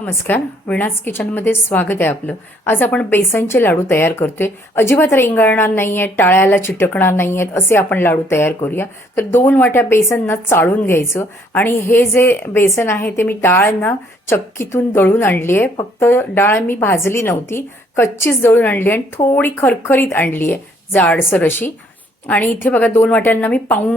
नमस्कार. विणास किचनमध्ये स्वागत आहे आपलं. आज आपण बेसनचे लाडू तयार करतोय. अजिबात रेंगाळणार नाही आहेत टाळ्याला चिटकणार नाही आहेत असे आपण लाडू तयार करूया. तर दोन वाट्या बेसन ना चाळून घ्यायचं आणि हे जे बेसन आहे ते मी डाळ ना चक्कीतून दळून आणली आहे. फक्त डाळ मी भाजली नव्हती कच्चीच दळून आणली आणि थोडी खरखरीत आणली आहे जाडसर अशी. आणि इथे बघा दोन वाट्यांना मी पाऊण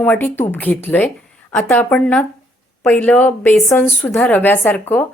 वाटी तूप घेतलंय. आता आपण ना पहिलं बेसन सुद्धा रव्यासारखं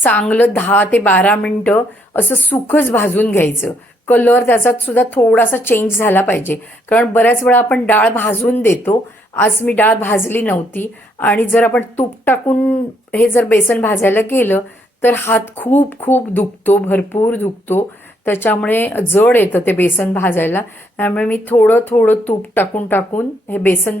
चांगलं दहा ते बारा मिनटं असं सुखच भाजून घ्यायचं. कलर त्याचा सुद्धा थोडासा चेंज झाला पाहिजे. कारण बऱ्याच वेळा आपण डाळ भाजून देतो. आज मी डाळ भाजली नव्हती. आणि जर आपण तूप टाकून हे जर बेसन भाजायला गेलं तर हात खूप खूप दुखतो. भरपूर दुखतो. त्याच्यामुळे जड येतं ते बेसन भाजायला. त्यामुळे मी थोडं थोडं तूप टाकून टाकून हे बेसन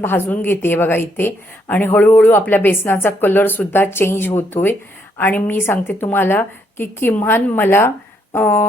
भाजून घेते बघा इथे. आणि हळूहळू आपल्या बेसनाचा कलर सुद्धा चेंज होतोय. आणि मी सांगते तुम्हाला की किमान मला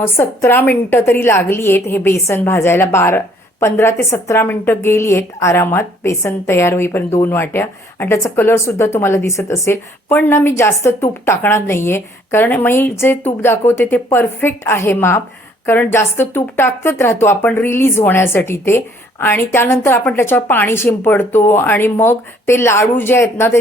सतरा मिनटं तरी लागली आहेत हे बेसन भाजायला. बारा पंधरा ते सतरा मिनटं गेली आहेत आरामात. बेसन तयार होईपर्यंत दोन वाट्या. आणि त्याचा कलरसुद्धा तुम्हाला दिसत असेल. पण ना मी जास्त तूप टाकणार नाही आहे कारण मी जे तूप दाखवते ते परफेक्ट आहे माप. कारण जास्त तूप टाकतच राहतो. आपण रिलीज होण्यासाठी ते. आणि त्यानंतर आपण त्याच्यावर पाणी शिंपडतो आणि मग ते लाडू जे आहेत ना ते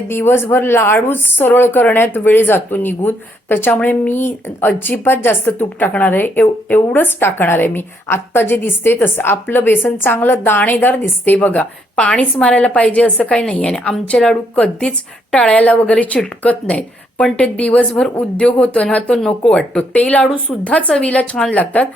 दिवसभर लाडूच सरळ करण्यात वेळ जातो निघून. त्याच्यामुळे मी अजिबात जास्त तूप टाकणार आहे. एव एवढंच टाकणार आहे मी. आत्ता जे दिसते तसं. आपलं बेसन चांगलं दाणेदार दिसते बघा. पाणीच मारायला पाहिजे असं काही नाही आणि आमचे लाडू कधीच टाळ्याला वगैरे चिटकत नाहीत. पण ते दिवसभर उद्योग होतो ना तो नको वाटतो. ते लाडू सुद्धा चवीला छान लागतात.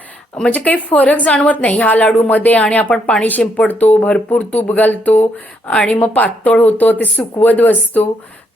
म्हणजे काही फरक जाणवत नाही. ह्या लाडूमध्ये आणि आपण पाणी शिंपडतो भरपूर तूप घालतो आणि मग पातळ होतो ते सुकवत बसतो.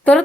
तर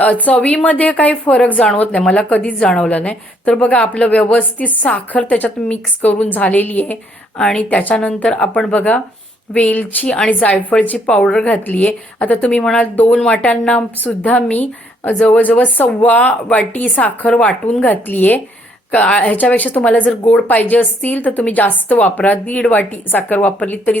चवीमध्ये काही फरक जाणवत नाही. मला कधीच जाणवलं नाही. तर बघा आपलं व्यवस्थित साखर त्याच्यात मिक्स करून झालेली आहे. आणि त्याच्यानंतर आपण बघा वेलची आणि जायफळची पावडर घातली आहे आता तुम्ही म्हणाल दोन वाट्यांना सुद्धा मी जवळजवळ सव्वा वाटी साखर वाटून घातली आहे का ह्याच्यापेक्षा तुम्हाला जर गोड पाहिजे असतील तर तुम्ही जास्त वापरा. दीड वाटी साखर वापरली तरी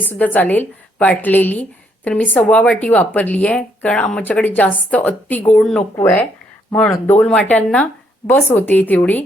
सुद्धा चालेल वाटलेली. तर मी सव्वा वाटी वापरली आहे कारण आमच्याकडे जास्त अति गोड नको आहे म्हणून दोन वाट्यांना बस होते तेवढी.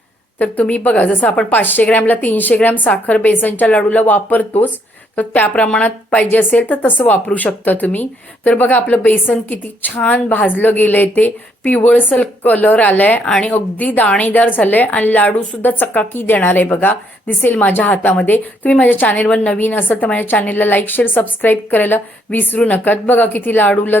तर तुम्ही बघा जसं आपण पाचशे ग्रॅमला तीनशे ग्रॅम साखर बेसनच्या लाडूला वापरतोच तर त्या प्रमाणात पाहिजे असेल तर तसं वापरू शकता तुम्ही. तर बघा आपलं बेसन किती छान भाजलं गेलंय ते. पिवळसर कलर आलाय आणि अगदी दाणेदार झालंय आणि लाडू सुद्धा चकाकी देणार आहे बघा. दिसेल माझ्या हातामध्ये. तुम्ही माझ्या चॅनेलवर नवीन असाल तर माझ्या चॅनेलला लाईक शेअर सबस्क्राईब करायला विसरू नका. बघा किती लाडूला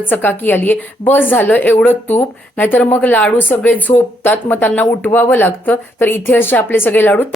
चकाकी आली आहे. बस झालं एवढं तूप. नाहीतर मग लाडू सगळे झोपतात मग त्यांना उठवावं लागतं. तर इथे असे आपले सगळे लाडू